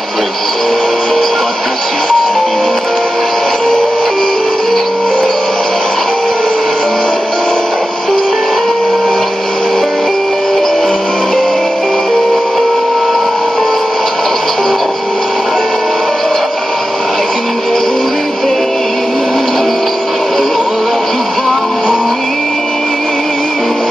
frente.